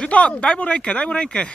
Żyto, daj mu rękę, daj mu rękę.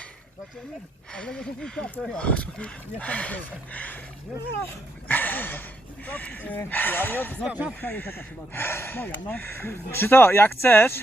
Żyto, jak chcesz,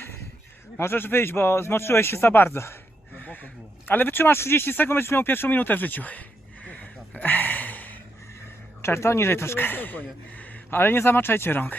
możesz wyjść, bo zmoczyłeś się za bardzo. Ale wytrzymasz 30 sekund, będziesz miał pierwszą minutę w życiu. Czerwony, to niżej troszkę. Ale nie zamaczajcie rąk.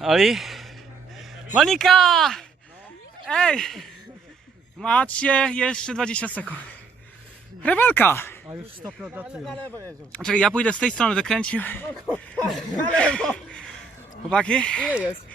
Oli? Monika! Ej! Macie jeszcze 20 sekund. Rewelka! A już 100 do tyłu. Czekaj, ja pójdę z tej strony, wykręcił. Chłopaki? Ile jest?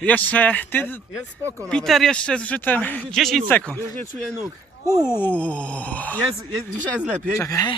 Jeszcze, ty, Jest spoko Peter jeszcze z żytem 10 sekund. Już nie czuję nóg. Uuu. Jest, jest, dzisiaj jest lepiej. Czekaj.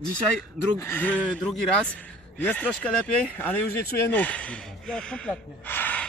Dzisiaj drug, dru- drugi raz. Jest troszkę lepiej, ale już nie czuję nóg. Ja kompletnie.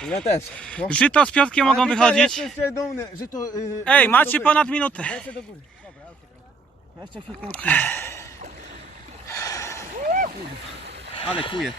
Ja też. No. Żyto z Piotkiem mogą wychodzić. Jeszcze dumny, że to... Yy, Ej, macie ponad minutę. Lecę do góry. Dobra, ja Jeszcze chwilkę. Ale kuje.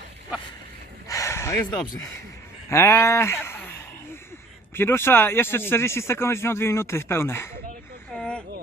A jest dobrze. Eee. Pirusza, jeszcze 40 sekund, będziesz miał 2 minuty pełne.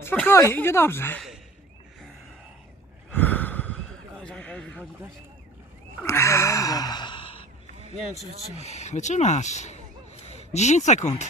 Spokojnie, idzie dobrze. Koleżanka już wychodzi też? Nie wiem czy wytrzymam. Wytrzymasz. 10 sekund.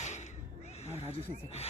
Dobra, 10 sekund.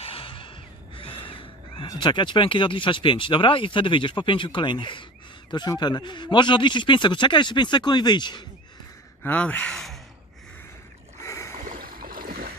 Czekaj, ja ci powiem kiedy odliczać 5, dobra? I wtedy wyjdziesz, po 5 kolejnych. To już mam pewne. Możesz odliczyć 5 sekund. Czekaj jeszcze 5 sekund i wyjdź. Dobra.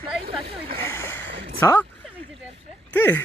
No i tak, kto wyjdzie pierwszy? Co? Kto wyjdzie pierwszy? Ty.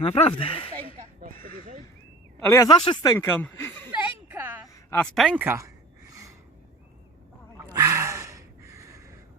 Naprawdę. Ale ja zawsze stękam. Pęka! A spęka. Uuu. Jak? Zajść. Chyba, że ja cię widzę przed chwilą. Dobra? Nie dasz, nie dasz rady? Gdyby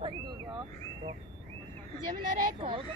tak dużo. Idziemy na rekord.